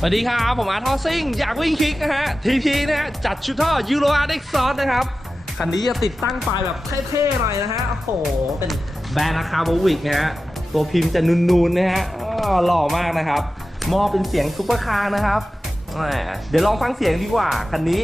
สวัสดีครับ ผมอาร์ทอซิ่ง อยากวิ่งคลิกนะฮะทีพีนะฮะจัดชุดท่อยูโรอาร์เด็กซอสนะครับ คันนี้จะติดตั้งไฟล์แบบเท่ๆหน่อยนะฮะ โอ้โห เป็นแบรนด์อาคาโบวิกนะฮะ ตัวพิมพ์จะนูนๆนะฮะหล่อมากนะครับมอเป็นเสียงซุปเปอร์คาร์นะครับ เดี๋ยวลองฟังเสียงดีกว่า คันนี้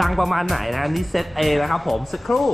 ดังประมาณไหนนะ นี่เซตเอนะครับผมสักครู่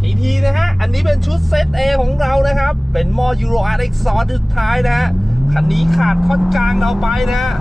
ทีที อันนี้เป็นชุดเซต A ของเรานะครับ เป็นหม้อยูโรอาร์เอ็กซอสุดท้ายนะฮะ คันนี้ขาดท่อนกลางเราไปนะฮะ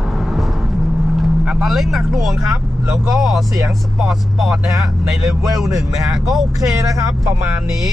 อัตราเร่งหนักหน่วงครับ แล้วก็เสียงสปอร์ตสปอร์ตนะฮะ ในเลเวลหนึ่งนะฮะ ก็โอเคนะครับ ประมาณนี้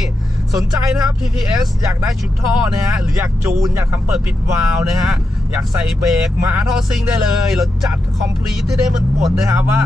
สนใจนะครับ TTS อยากได้ชุดท่อนะฮะ หรืออยากจูน อยากทำเปิดปิดวาล์วนะฮะ อยากใส่เบรกมาท่อซิ่งได้เลยเราจัดคอมพลีทที่ได้มันหมดนะครับว่า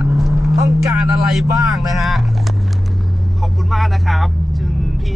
ต้องการอะไรบ้างนะฮะ ขอบคุณมากนะครับ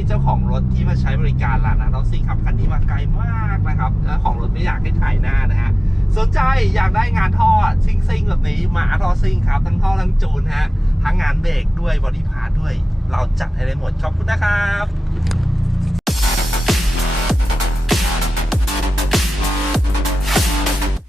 เจ้าของรถที่มาใช้บริการล่ะนนะเราซิ่งขับคันนี้มาไกลมากนะครับแล้วของรถไม่อยากให้ถ่ายหน้านะฮะสนใจอยากได้งานท่อซิ่งซิ่งแบบนี้มาท่อซิ่งครับทั้งท่อทั้งจูนฮะทั้งงานเบรกด้วยบอดี้พาร์ทด้วย เราจัดให้ได้หมดขอบคุณนะครับ